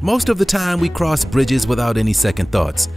Most of the time, we cross bridges without any second thoughts.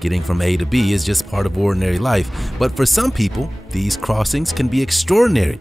Getting from A to B is just part of ordinary life, but for some people, these crossings can be extraordinary.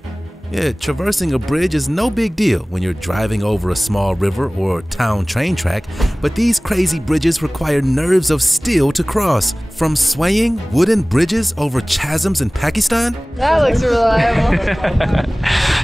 Yeah, traversing a bridge is no big deal when you're driving over a small river or town train track, but these crazy bridges require nerves of steel to cross. From swaying wooden bridges over chasms in Pakistan That looks reliable.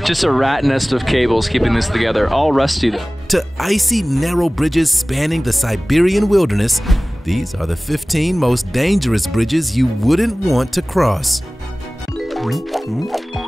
Just a rat nest of cables keeping this together, all rusty though. to icy narrow bridges spanning the Siberian wilderness, these are the 15 most dangerous bridges you wouldn't want to cross. Mm, mm.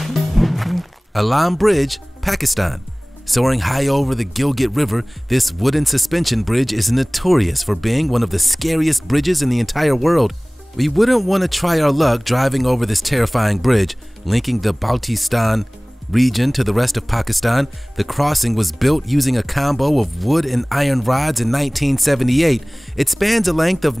Alam Bridge, Pakistan. Soaring high over the Gilgit River, this wooden suspension bridge is notorious for being one of the scariest bridges in the entire world. We wouldn't want to try our luck driving over this terrifying bridge, linking the Baltistan region to the rest of Pakistan. The crossing was built using a combo of wood and iron rods in 1978. It spans a length of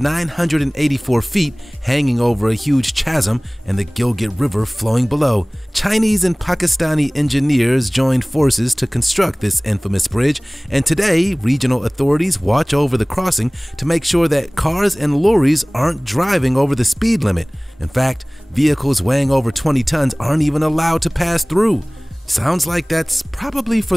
984 feet, hanging over a huge chasm and the Gilgit River flowing below. Chinese and Pakistani engineers joined forces to construct this infamous bridge, and today regional authorities watch over the crossing to make sure that cars and lorries aren't driving over the speed limit. In fact, vehicles weighing over 20 tons aren't even allowed to pass through. Sounds like that's probably for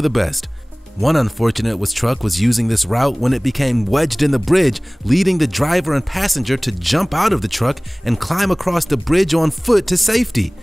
the best. One unfortunate was truck was using this route when it became wedged in the bridge, leading the driver and passenger to jump out of the truck and climb across the bridge on foot to safety.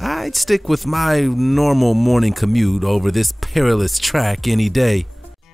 I'd stick with my normal morning commute over this perilous track any day.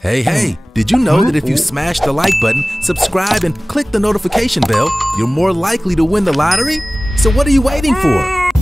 Hey, hey, oh. did you know that if you smash the like button, subscribe, and click the notification bell, you're more likely to win the lottery? So what are you waiting for?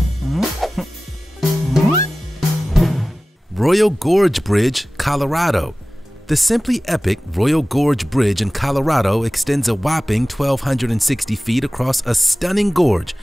Royal Gorge Bridge, Colorado. The simply epic Royal Gorge Bridge in Colorado extends a whopping 1,260 feet across a stunning gorge.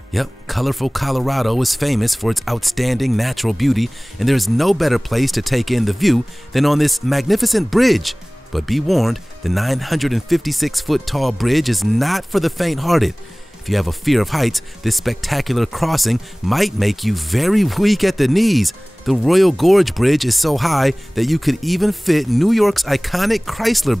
Yep, colorful Colorado is famous for its outstanding natural beauty, and there's no better place to take in the view than on this magnificent bridge. But be warned, the 956 foot tall bridge is not for the faint hearted. If you have a fear of heights, this spectacular crossing might make you very weak at the knees. The Royal Gorge Bridge is so high that you could even fit New York's iconic Chrysler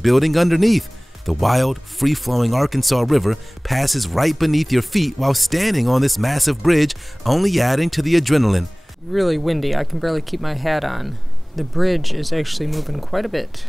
building underneath. The wild, free flowing Arkansas River passes right beneath your feet while standing on this massive bridge, only adding to the adrenaline. really windy. I can barely keep my hat on. The bridge is actually moving quite a bit.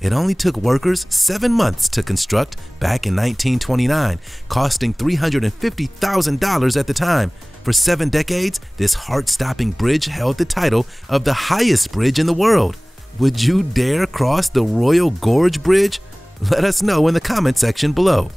It only took workers seven months to construct back in 1929, costing $350,000 at the time. For seven decades, this heart stopping bridge held the title of the highest bridge in the world. Would you dare cross the Royal Gorge Bridge? Let us know in the comment section below.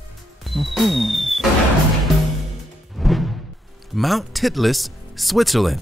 Mount Titlis, Switzerland.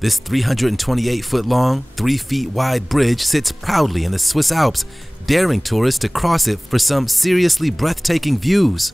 This 328 foot long, 3 feet wide bridge sits proudly in the Swiss Alps, daring tourists to cross it for some seriously breathtaking views.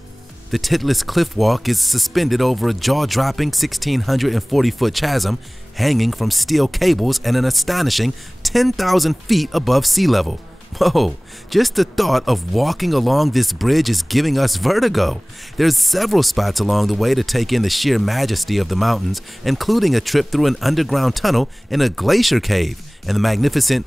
The Titlis Cliff Walk is suspended over a jaw dropping 1,640 foot chasm hanging from steel cables and an astonishing 10,000 feet above sea level. Whoa, just the thought of walking along this bridge is giving us vertigo. There's several spots along the way to take in the sheer majesty of the mountains, including a trip through an underground tunnel in a glacier cave and the magnificent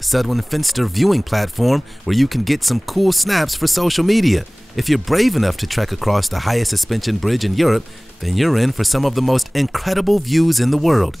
Sudwin Finster viewing platform where you can get some cool snaps for social media. If you're brave enough to trek across the highest suspension bridge in Europe, then you're in for some of the most incredible views in the world.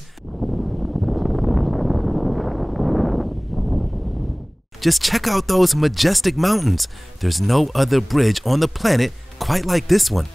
Just check out those majestic mountains. There's no other bridge on the planet quite like this one.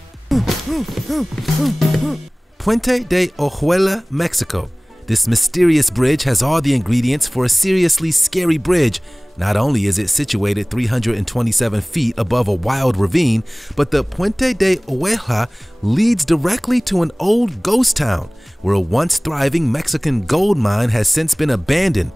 Puente de Ojuela, Mexico. This mysterious bridge has all the ingredients for a seriously scary bridge. Not only is it situated 327 feet above a wild ravine, but the Puente de Ojuela leads directly to an old ghost town where a once thriving Mexican gold mine has since been abandoned.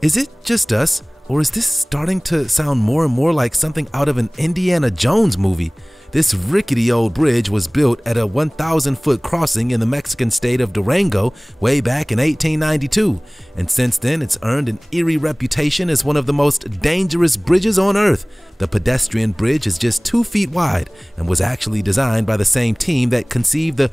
Is it just us, Or is this starting to sound more and more like something out of an Indiana Jones movie? This rickety old bridge was built at a 1,000 foot crossing in the Mexican state of Durango way back in 1892, and since then it's earned an eerie reputation as one of the most dangerous bridges on earth. The pedestrian bridge is just two feet wide and was actually designed by the same team that conceived the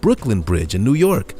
Brooklyn Bridge in New York.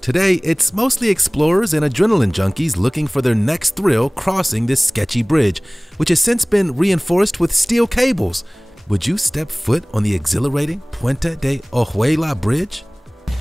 Today, it's mostly explorers and adrenaline junkies looking for their next thrill crossing this sketchy bridge, which has since been reinforced with steel cables. Would you step foot on the exhilarating Puente de Ojuela Bridge?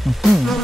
Mm-hmm.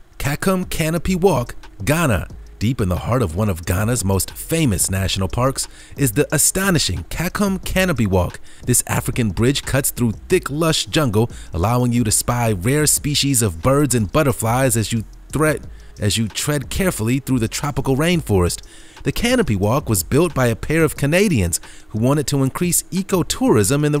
Kakum Canopy Walk, Ghana. Deep in the heart of one of Ghana's most famous national parks is the astonishing Kakum Canopy Walk. This African bridge cuts through thick, lush jungle, allowing you to spy rare species of birds and butterflies as you threat as you tread carefully through the tropical rainforest. The Canopy Walk was built by a pair of Canadians who wanted to increase ecotourism in the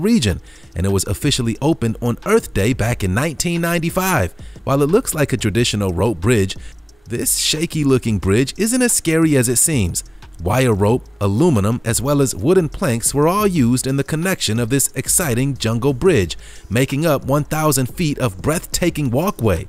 region, and it was officially opened on Earth Day back in 1995. While it looks like a traditional rope bridge, this shaky looking bridge isn't as scary as it seems. Wire rope, aluminum, as well as wooden planks were all used in the connection of this exciting jungle bridge, making up 1,000 feet of breathtaking walkway.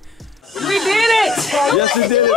We did it! Yes, we did it!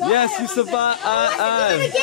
Yes, you survived.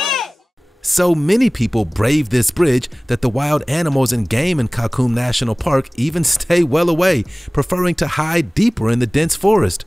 So many people brave this bridge that the wild animals and game in Kakum National Park even stay well away, preferring to hide deeper in the dense forest.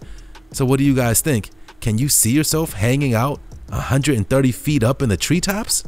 So what do you guys think? Can you see yourself hanging out 130 feet up in the treetops?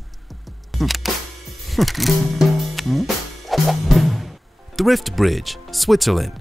Hmm. Hmm. Hmm. Trift Bridge, Switzerland.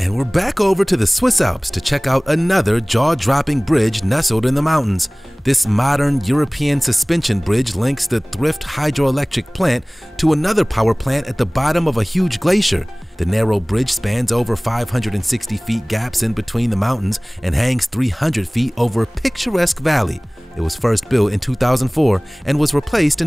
And we're back over to the Swiss Alps to check out another jaw-dropping bridge nestled in the mountains. This modern European suspension bridge links the Trift hydroelectric plant to another power plant at the bottom of a huge glacier. The narrow bridge spans over 560 feet gaps in between the mountains and hangs 300 feet over a picturesque valley. It was first built in 2004 and was replaced in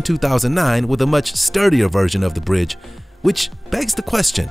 2009 with a much sturdier version of the bridge. Which begs the question,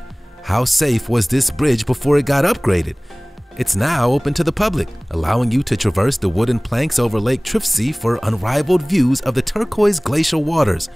how safe was this bridge before it got upgraded? It's now open to the public, allowing you to traverse the wooden planks over Lake Triftsee for unrivaled views of the turquoise glacial waters.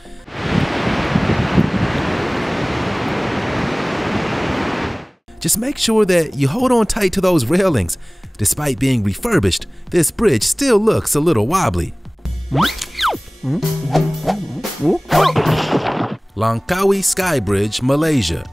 Just make sure that you hold on tight to those railings. Despite being refurbished, this bridge still looks a little wobbly. Langkawi Sky Bridge, Malaysia.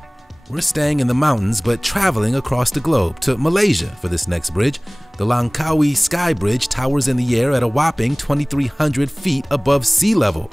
We're staying in the mountains but traveling across the globe to Malaysia for this next bridge. The Langkawi Sky Bridge towers in the air at a whopping 2,300 feet above sea level.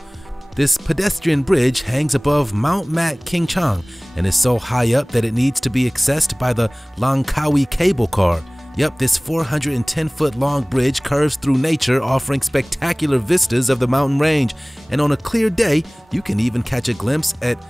This pedestrian bridge hangs above Mount Mat Cincang and is so high up that it needs to be accessed by the Langkawi cable car. Yep, this 410 foot long bridge curves through nature, offering spectacular vistas of the mountain range. And on a clear day, you can even catch a glimpse at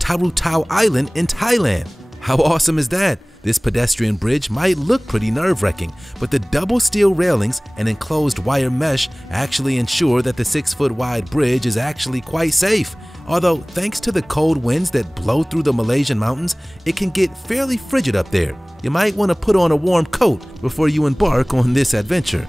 Tarutao Island in Thailand. How awesome is that? This pedestrian bridge might look pretty nerve-wracking, but the double steel railings and enclosed wire mesh actually ensure that the 6-foot wide bridge is actually quite safe. Although, thanks to the cold winds that blow through the Malaysian mountains, it can get fairly frigid up there. You might want to put on a warm coat before you embark on this adventure.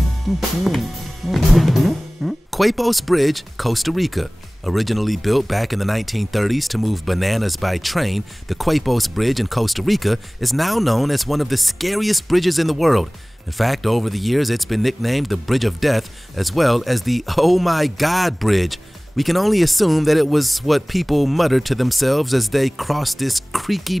Mm-hmm. Mm-hmm. Quepos Bridge, Costa Rica. Originally built back in the 1930s to move bananas by train, the Quepos Bridge in Costa Rica is now known as one of the scariest bridges in the world. In fact, over the years, it's been nicknamed the Bridge of Death as well as the Oh My God Bridge. We can only assume that it was what people muttered to themselves as they crossed this creaky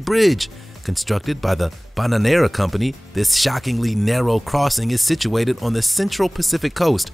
bridge. Constructed by the Bananera Company, this shockingly narrow crossing is situated on the central Pacific coast.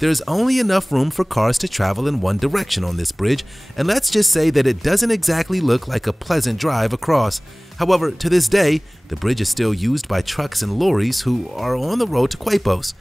There's only enough room for cars to travel in one direction on this bridge, and let's just say that it doesn't exactly look like a pleasant drive across. However, to this day, the bridge is still used by trucks and lorries who are on the road to Quepos.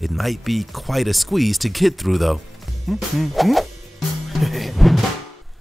It might be quite a squeeze to get through though. Mm-hmm.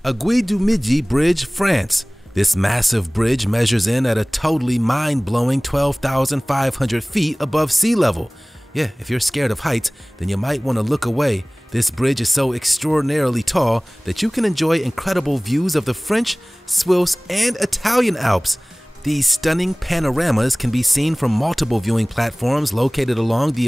Aiguille du Midi Bridge, France. This massive bridge measures in at a totally mind-blowing 12,500 feet above sea level. Yeah, if you're scared of heights, then you might want to look away. This bridge is so extraordinarily tall that you can enjoy incredible views of the French, Swiss, and Italian Alps. These stunning panoramas can be seen from multiple viewing platforms located along the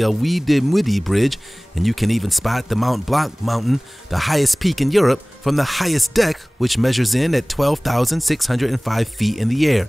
Aiguille du Midi Bridge, and you can even spot the Mount Blanc mountain, the highest peak in Europe, from the highest deck, which measures in at 12,605 feet in the air.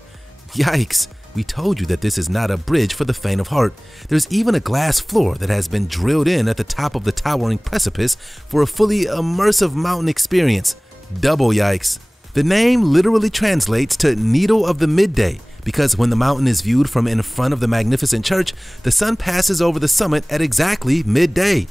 Yikes! We told you that this is not a bridge for the faint of heart. There's even a glass floor that has been drilled in at the top of the towering precipice for a fully immersive mountain experience. Double yikes. The name literally translates to needle of the midday because when the mountain is viewed from in front of the magnificent church, the sun passes over the summit at exactly midday.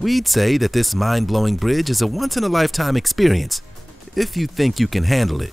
We'd say that this mind blowing bridge is a once in a lifetime experience, if you think you can handle it.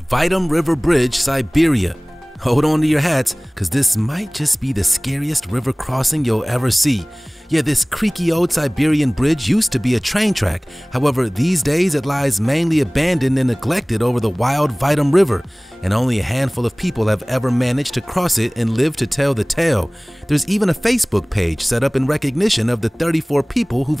Vitim River Bridge, Siberia. Hold on to your hats, because this might just be the scariest river crossing you'll ever see. Yeah, this creaky old Siberian bridge used to be a train track. However, these days it lies mainly abandoned and neglected over the wild Vitim River, and only a handful of people have ever managed to cross it and live to tell the tale. There's even a Facebook page set up in recognition of the 34 people who've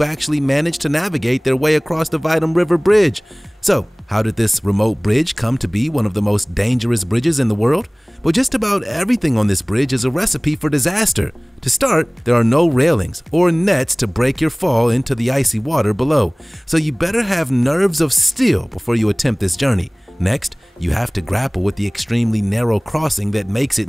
actually managed to navigate their way across the Vitim River Bridge. So, how did this remote bridge come to be one of the most dangerous bridges in the world? Well, just about everything on this bridge is a recipe for disaster. To start, there are no railings or nets to break your fall into the icy water below, so you better have nerves of steel before you attempt this journey. Next, you have to grapple with the extremely narrow crossing that makes it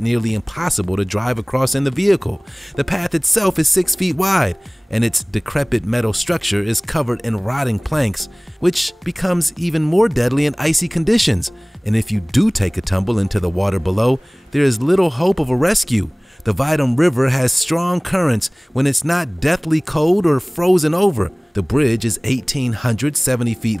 nearly impossible to drive across in the vehicle. The path itself is 6 feet wide, and its decrepit metal structure is covered in rotting planks, which becomes even more deadly in icy conditions. And if you do take a tumble into the water below, there is little hope of a rescue. The Vitim River has strong currents when it's not deathly cold or frozen over. The bridge is 1,870 feet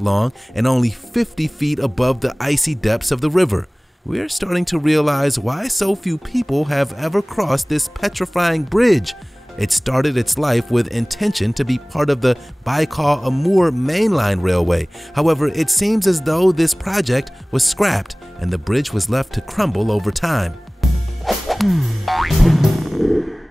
long and only 50 feet above the icy depths of the river. We're starting to realize why so few people have ever crossed this petrifying bridge. It started its life with intention to be part of the Baikal Amur mainline railway. However, it seems as though this project was scrapped and the bridge was left to crumble over time.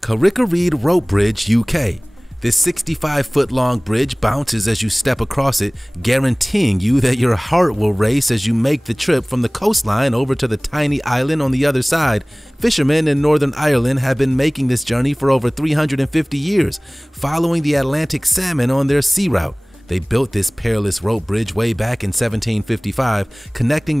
Carrick-a-Rede Rope Bridge, UK. This 65 foot long bridge bounces as you step across it, guaranteeing you that your heart will race as you make the trip from the coastline over to the tiny island on the other side. Fishermen in Northern Ireland have been making this journey for over 350 years, following the Atlantic salmon on their sea route. They built this perilous rope bridge way back in 1755, connecting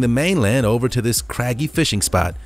the mainland over to this craggy fishing spot.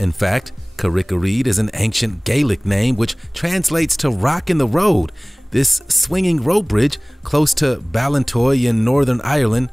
In fact, Carrick-a-Rede is an ancient Gaelic name which translates to rock in the road. This swinging rope bridge, close to Ballintoy in Northern Ireland,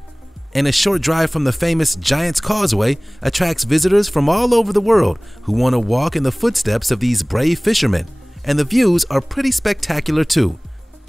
and a short drive from the famous Giant's Causeway, attracts visitors from all over the world who want to walk in the footsteps of these brave fishermen. And the views are pretty spectacular too.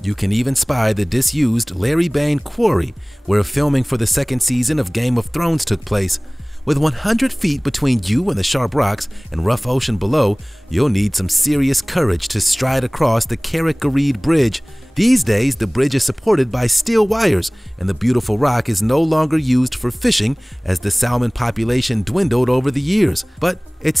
You can even spy the disused Larrybane Quarry, where filming for the second season of Game of Thrones took place. With 100 feet between you and the sharp rocks and rough ocean below, you'll need some serious courage to stride across the Carrick-a-Rede Bridge. These days, the bridge is supported by steel wires, and the beautiful rock is no longer used for fishing as the salmon population dwindled over the years. But it's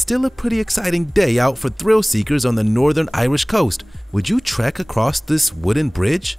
still a pretty exciting day out for thrill seekers on the northern Irish coast. Would you trek across this wooden bridge?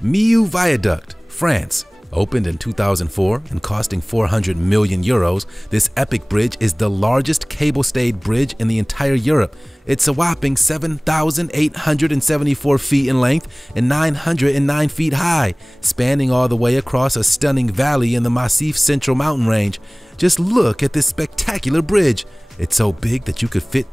Millau Viaduct, France. Opened in 2004 and costing 400 million euros, this epic bridge is the largest cable-stayed bridge in the entire Europe. It's a whopping 7,874 feet in length and 909 feet high, spanning all the way across a stunning valley in the Massif Central mountain range. Just look at this spectacular bridge. It's so big that you could fit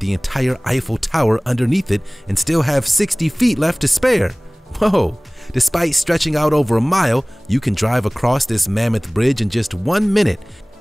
the entire Eiffel Tower underneath it and still have 60 feet left to spare. Whoa! Despite stretching out over a mile, you can drive across this mammoth bridge in just one minute.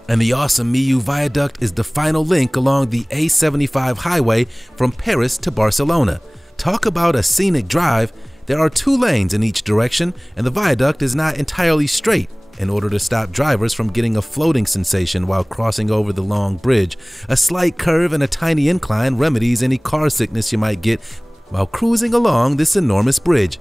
And the awesome Millau Viaduct is the final link along the A75 highway from Paris to Barcelona. Talk about a scenic drive. There are two lanes in each direction, and the viaduct is not entirely straight in order to stop drivers from getting a floating sensation while crossing over the long bridge. A slight curve and a tiny incline remedies any car sickness you might get while cruising along this enormous bridge.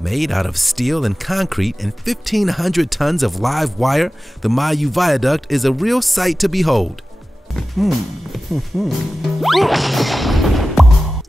Made out of steel and concrete and 1,500 tons of live wire, the Millau Viaduct is a real sight to behold. Hmm. Hmm.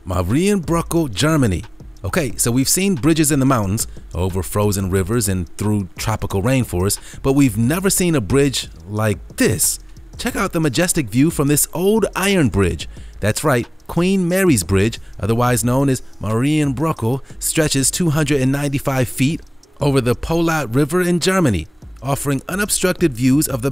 Marienbrücke, Germany. Okay, so we've seen bridges in the mountains, over frozen rivers, and through tropical rainforests, but we've never seen a bridge like this. Check out the majestic view from this old iron bridge. That's right, Queen Mary's Bridge, otherwise known as Marienbrücke, stretches 295 feet over the Pöllat River in Germany, offering unobstructed views of the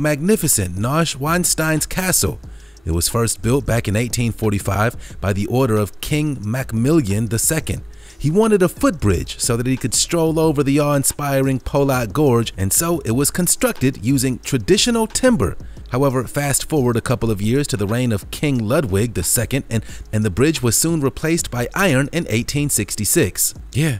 magnificent Neuschwanstein's Castle. It was first built back in 1845 by the order of King Maximilian II. He wanted a footbridge so that he could stroll over the awe-inspiring Pöllat Gorge, and so it was constructed using traditional timber. However, fast forward a couple of years to the reign of King Ludwig II, and, and the bridge was soon replaced by iron in 1866. Yeah,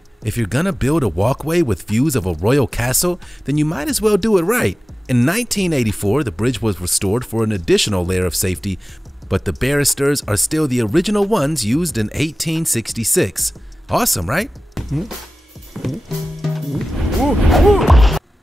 if you're gonna build a walkway with views of a royal castle, then you might as well do it right. In 1984, the bridge was restored for an additional layer of safety, but the barristers are still the original ones used in 1866. Awesome, right?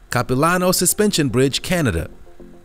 Capilano Suspension Bridge, Canada.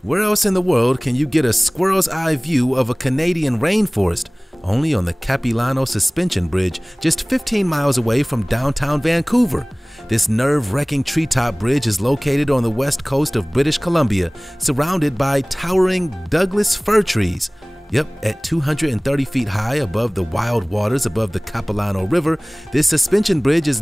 Where else in the world can you get a squirrel's eye view of a Canadian rainforest? Only on the Capilano Suspension Bridge, just 15 miles away from downtown Vancouver. This nerve-wracking treetop bridge is located on the west coast of British Columbia, surrounded by towering Douglas fir trees. Yep, at 230 feet high above the wild waters above the Capilano River, this suspension bridge is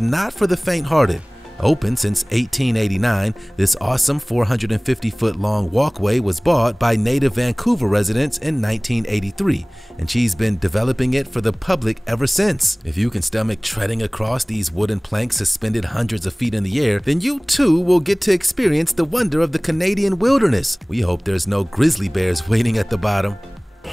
not for the faint-hearted. Open since 1889, this awesome 450 foot long walkway was bought by native Vancouver residents in 1983, and she's been developing it for the public ever since. If you can stomach treading across these wooden planks suspended hundreds of feet in the air, then you too will get to experience the wonder of the Canadian wilderness. We hope there's no grizzly bears waiting at the bottom.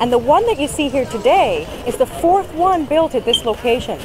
And the one that you see here today is the fourth one built at this location.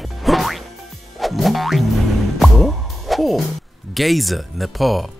Geza, Nepal.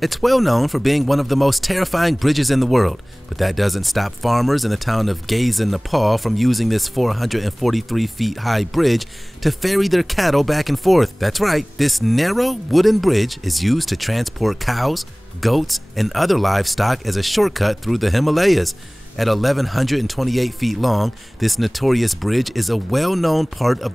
It's well known for being one of the most terrifying bridges in the world, but that doesn't stop farmers in the town of Geza, Nepal from using this 443 feet high bridge to ferry their cattle back and forth. That's right, this narrow wooden bridge is used to transport cows, goats, and other livestock as a shortcut through the Himalayas. At 1,128 feet long, this notorious bridge is a well-known part of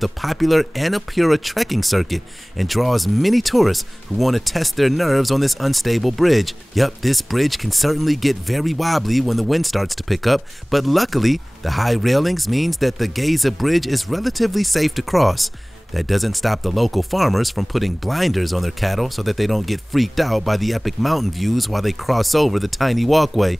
the popular Annapurna trekking circuit and draws many tourists who want to test their nerves on this unstable bridge. Yup, this bridge can certainly get very wobbly when the wind starts to pick up, but luckily, the high railings means that the Geza Bridge is relatively safe to cross. That doesn't stop the local farmers from putting blinders on their cattle so that they don't get freaked out by the epic mountain views while they cross over the tiny walkway.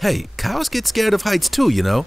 Hey, cows get scared of heights too, you know.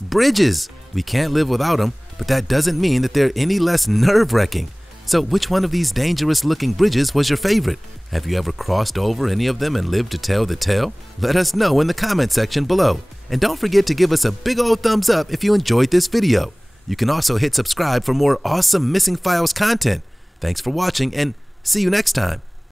Bridges, we can't live without them, but that doesn't mean that they're any less nerve-wracking. So which one of these dangerous looking bridges was your favorite? Have you ever crossed over any of them and lived to tell the tale? Let us know in the comment section below. And don't forget to give us a big old thumbs up if you enjoyed this video. You can also hit subscribe for more awesome Missing Files content. Thanks for watching and see you next time.